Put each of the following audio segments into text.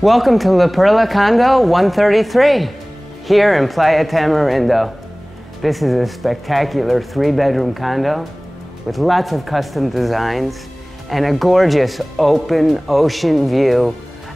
Welcome to La Perla Condo 133 here in Playa Tamarindo. This is a spectacular three bedroom condo with lots of custom designs and a gorgeous open ocean view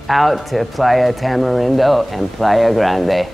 out to Playa Tamarindo and Playa Grande.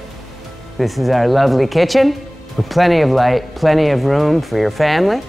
This is our lovely kitchen with plenty of light, plenty of room for your family.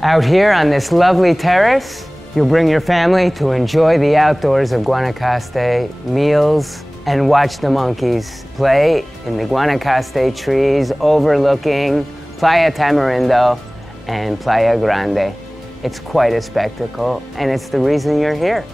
Out here on this lovely terrace, You'll bring your family to enjoy the outdoors of Guanacaste, meals, and watch the monkeys play in the Guanacaste trees overlooking Playa Tamarindo and Playa Grande. It's quite a spectacle, and it's the reason you're here.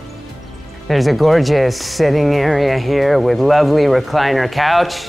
There's a gorgeous sitting area here with lovely recliner couch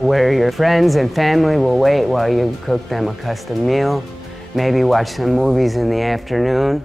where your friends and family will wait while you cook them a custom meal, maybe watch some movies in the afternoon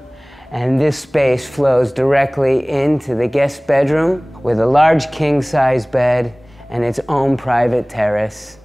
and this space flows directly into the guest bedroom with a large king size bed and its own private terrace.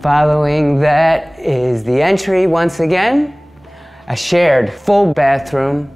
Following that is the entry once again, a shared full bathroom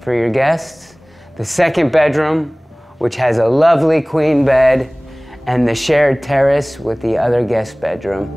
for your guests, the second bedroom, which has a lovely queen bed, and the shared terrace with the other guest bedroom.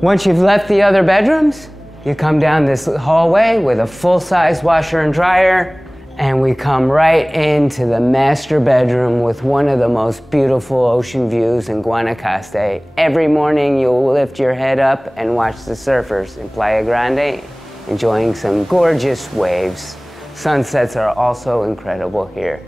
Once you've left the other bedrooms, you come down this hallway with a full-size washer and dryer, and we come right into the master bedroom with one of the most beautiful ocean views in Guanacaste. Every morning you'll lift your head up and watch the surfers in Playa Grande enjoying some gorgeous waves. Sunsets are also incredible here.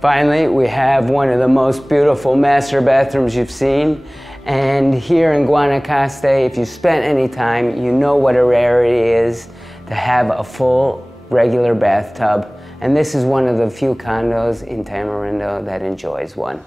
Finally, we have one of the most beautiful master bathrooms you've seen and here in Guanacaste, if you spent any time, you know what a rarity is to have a full regular bathtub. And this is one of the few condos in Tamarindo that enjoys one.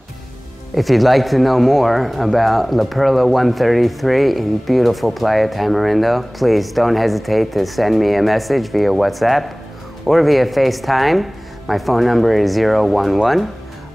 If you'd like to know more about La Perla 133 in beautiful Playa Tamarindo, please don't hesitate to send me a message via WhatsApp or via FaceTime. My phone number is 011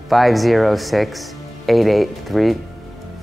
506 883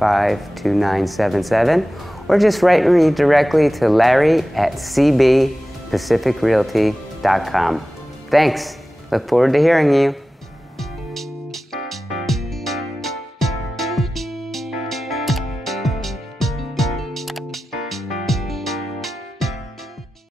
52977 or just write me directly to larry at cbpacificrealty.com. Thanks. Look forward to hearing you.